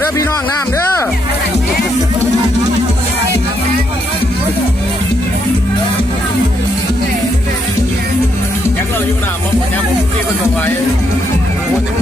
เด้อพี่น้องน้ำเด้อยักเรายู่น้ำมาผมยักผดีคนตรงไว้วันนี้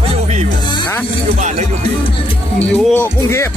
ไม่อยู่พี่อฮะอยู่บานแล้อยู่พี่อยู่กรุงเทพ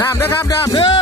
น้ำนะครับน้ำเด้อ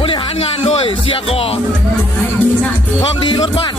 บริหารงานโดยเสียกอทองดีรถบ้าน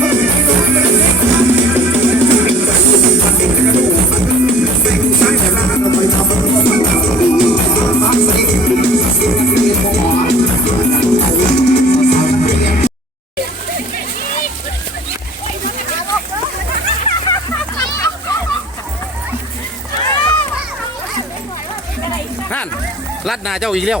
าเจ้าอีกแล้ว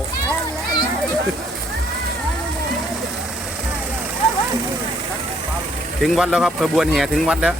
ถึงวัดแล้วครับขบวนแห่ถึงวัดแล้ว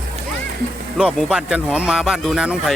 รอบหมู่บ้านจันหอมมาบ้านดูนาน้องไผ่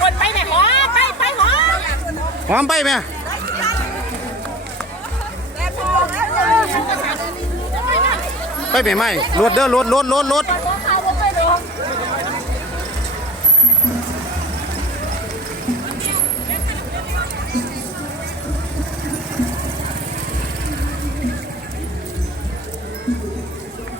คนไปไหนหอไปไปหอหอมไปไหมไปไหมไม่รถเด้อรถรถรถรถ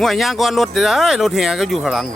ห่วยย่างก่อนรถเด้อรถแห่ก็อยู่ข้างหลัง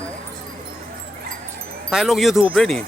ถ่ายลง YouTube ด้วยนี่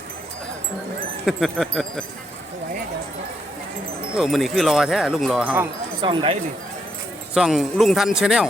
โอ้มือนี่คือรอแท้ลุงรอเฮาซ่องได้นี่ส่องลุงทันชาแนล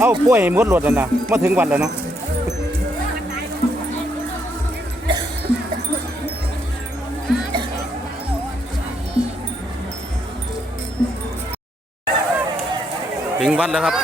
เอ้าป่วยหมดรถแล้วนะมาถึงวันแล้วเนาะ ถึงวัดแล้วครับ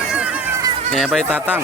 แห่ใบตาตั้ง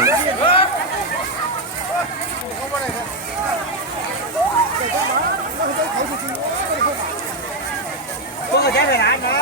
พวกแจ้งไปหามา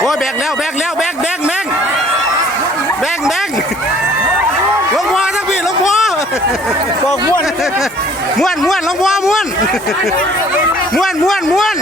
โอ้ยแบกแล้วแบกแล้วแบกแบกแบกแบกแบกลวงพ่อทั้งพี่ลวงพ่อบอกม้วนม้วนม้วนลวงพ่อม้วนม้วนม้วนม้วน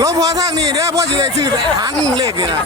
หลวงพ่อทางนี้เด้อพ่อจะได้ชื่อหางเลขนี่นะ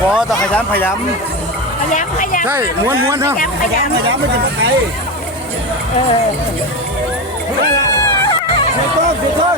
พอต้องขยันพยายามพยายามพยายามใช่ม้วนม้วนเนาะพยายามพยายามไม่จะไปไกลเออไม่ต้องไม่ต้อง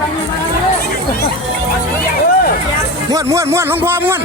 ม้วนม้วนม้วนหลวงพ่อม้วน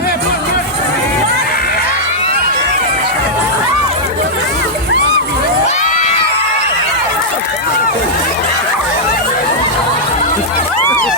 ง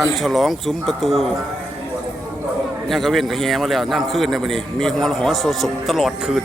านฉลองซุ้มประตูย่างกระเว้นกระแฮมาแล้วน้ำขึ้นในวันนี้ มีหัวหอโซสุกตลอดคืน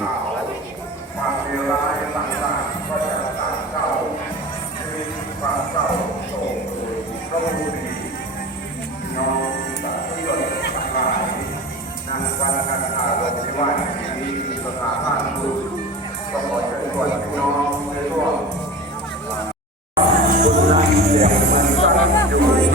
เด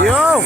ี๋ยว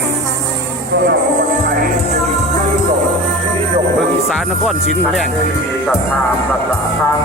เบิ่น้องอีสานนครศรีแรงมีศรัทธาศรัทธาทาง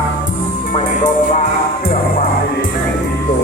ไม่ลดละเพื่อความดีให้มีสู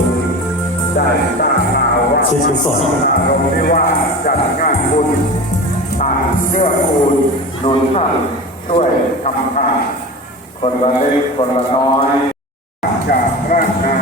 ได้ทราบข่าวว่าชิสอนลงที่ว่าจัดงานบุญต่างเพื่อคูณหนุนท่าน ช่วยทำทานคนละเล็กคนละน้อย จากร่างนา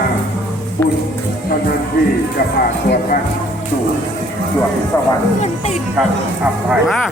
บุญเท่านั้นที่จะพาตัวท่านสู่สวงสวรรค์กันอับภัยมา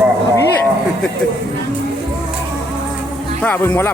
ก็ขอพี่ผ้าเบิ่งหมอล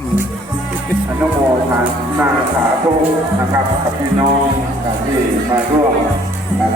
อนุโมทนาสาธุนะครับกับพี่น้องที่มาร่วม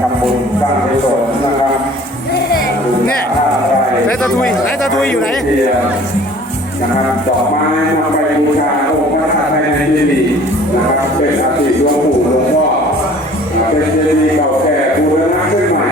ทำบุญสร้างกุศลนะครับำ เนี่ยไหนตาทุยไหนตาทุยอยู่ไหนเทียนนะครับดอกไม้นำไปบูชาองค์พระธาตุในที่นี้นะครับเป็นอาทิหลวงปู่หลวงพ่ออ่าเป็นเจดีย์เก่าแก่บูรณะขึ้นใหม่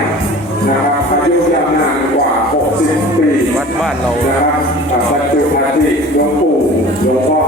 นะครับอายุยาวนานกว่า 60 ปีวัดบ้านเรานะครับอ่าบรรจุอาทิหลวงปู่หลวงพ่อ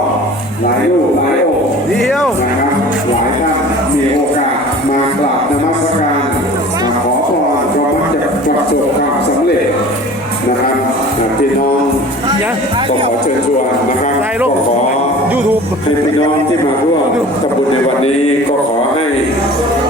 หลายรูปหลายองค์เดี๋ยวนะครับ ก็ขอเชิญชวนนะครับได้ลูกก็ขอ YouTube พี่น้องที่มาร่วมทำบุญในวันนี้ก็ขอให้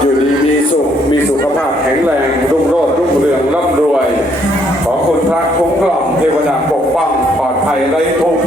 อยู่ดีมีสุขมีสุขภาพแข็งแรงรุ่งโรจน์รุ่งเรืองร่ำรวย ขอคุณพระคุ้มครองเทวดาปกป้องปลอดภัยไร้ทุกข์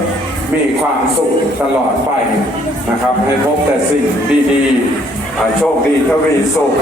มีความสุขตลอดไปนะครับ ให้พบแต่สิ่งดีๆอ่าโชคดีทวีสุข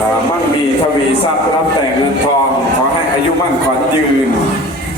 อ่ามั่งมีทวีทรัพย์รับแต่เงินทอง ขอให้อายุมั่นขวัญยืน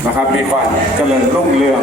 นะครับ มีความเจริญรุ่งเรือง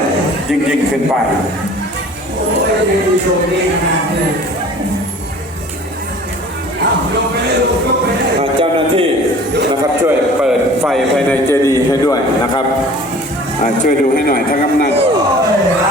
ยิ่งยิ่งๆขึ้นไปเจ้าหน้าที่นะครับช่วยเปิดไฟภายในเจดีย์ให้ด้วยนะครับอ่าช่วยดูให้หน่อยท่านกำนันอ่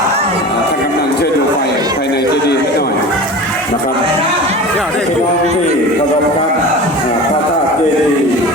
าท่านกำนันช่วยดูไฟภายในเจดีย์ให้หน่อยนะครับอย่าได้พี่น้องที่เคารพครับอ่าพระธาตุเจดีย์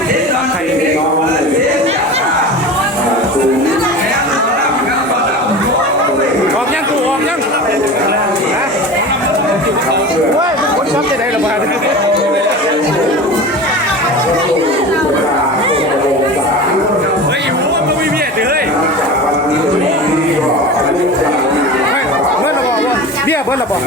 ราบอก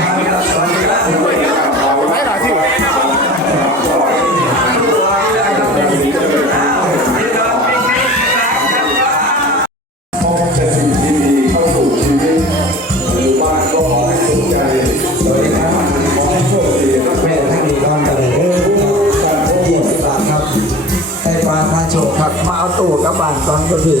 ตู้กลับบ้านก่อนก็ถือ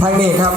ทางนี้ครับ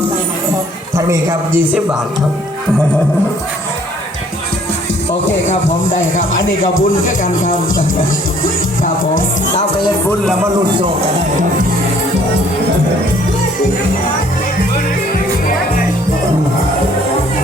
ทางนี้ครับยี่สิบบาทครับ โอเคครับผมได้ครับ อันนี้ก็บุญก็กันครับ ครับผมเอาไปเล่นบุญแล้วมาลุ้นโชคกันได้ครับ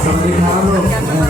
สวัสดีครับลูก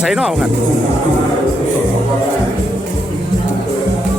ใส่นอกกัน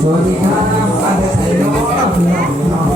สวัสดีครับอาจารย์ไทยน้องครับพี่องพี่น้อง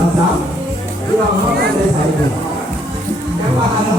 อาสามพี่น้องใส่แค่ว่าเรา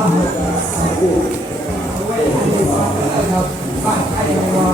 ครับบ้านใครของเรา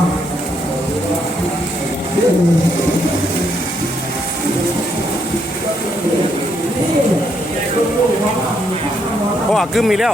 พ่อกึมมีแล้ว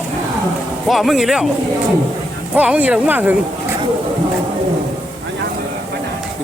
พ่อมึงอีแล้ว พ่อมึงอีกแล้วมึงมาถึง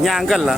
ยางกันล่ะ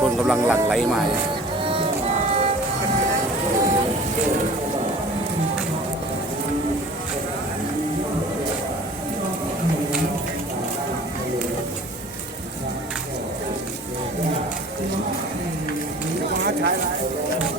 คนกำลังหลั่งไหลมา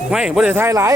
ไม่บ่ได้ทายหลาย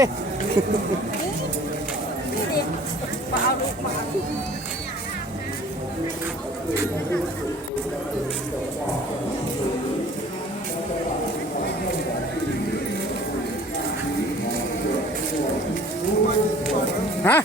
ฮะ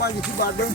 มาอยู่ที่บ้านเบิ้ง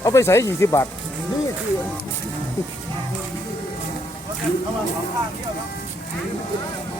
เอาไปใส่ยี่สิบบาท นี่คือเ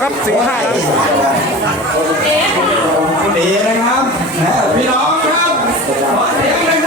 แล้วครับสี่ห้าคุณเอนะครับพี่น้องครับขอเสียง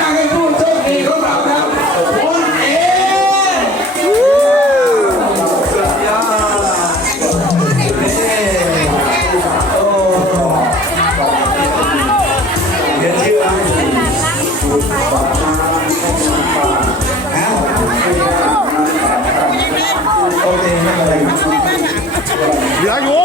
เหลืออยู่